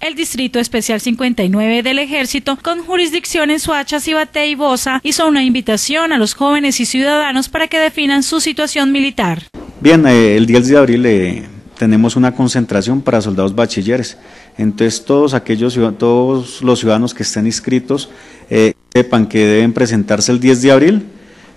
El Distrito Especial 59 del Ejército, con jurisdicción en Suacha, Cibaté y Bosa, hizo una invitación a los jóvenes y ciudadanos para que definan su situación militar. Bien, eh, el 10 de abril eh, tenemos una concentración para soldados bachilleres. Entonces todos aquellos todos los ciudadanos que estén inscritos eh, sepan que deben presentarse el 10 de abril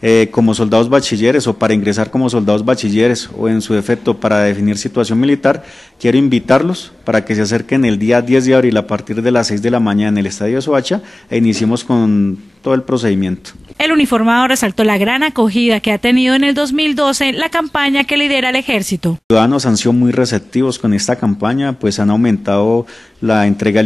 eh, como soldados bachilleres o para ingresar como soldados bachilleres o en su defecto para definir situación militar, quiero invitarlos para que se acerquen el día 10 de abril a partir de las 6 de la mañana en el Estadio Soacha e iniciemos con todo el procedimiento. El uniformado resaltó la gran acogida que ha tenido en el 2012 la campaña que lidera el ejército. Los ciudadanos han sido muy receptivos con esta campaña, pues han aumentado la entrega de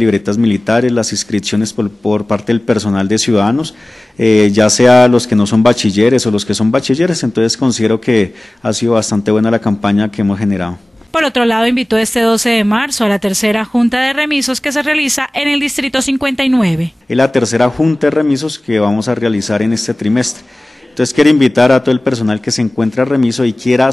libretas militares, las inscripciones por, parte del personal de ciudadanos, eh, ya sea los que no son bachilleres o los que son bachilleres, entonces considero que ha sido bastante buena la campaña que hemos generado. Por otro lado, invitó este 12 de marzo a la tercera Junta de Remisos que se realiza en el Distrito 59. Es la tercera Junta de Remisos que vamos a realizar en este trimestre. Entonces quiero invitar a todo el personal que se encuentra remiso y quiera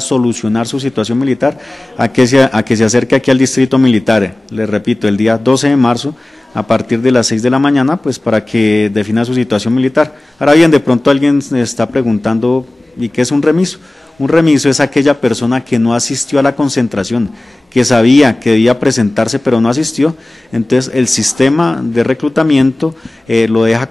solucionar su situación militar a que se, a que se acerque aquí al Distrito Militar. Les repito, el día 12 de marzo a partir de las 6 de la mañana, pues para que defina su situación militar. Ahora bien, de pronto alguien está preguntando, ¿y qué es un remiso? Un remiso es aquella persona que no asistió a la concentración, que sabía que debía presentarse pero no asistió, entonces el sistema de reclutamiento eh, lo deja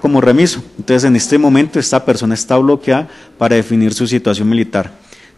como remiso. Entonces en este momento esta persona está bloqueada para definir su situación militar.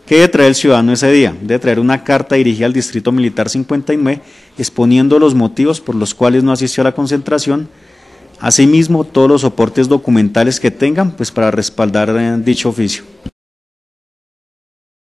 ¿Qué debe traer el ciudadano ese día? Debe traer una carta dirigida al Distrito Militar 59 exponiendo los motivos por los cuales no asistió a la concentración, asimismo todos los soportes documentales que tengan pues para respaldar eh, dicho oficio.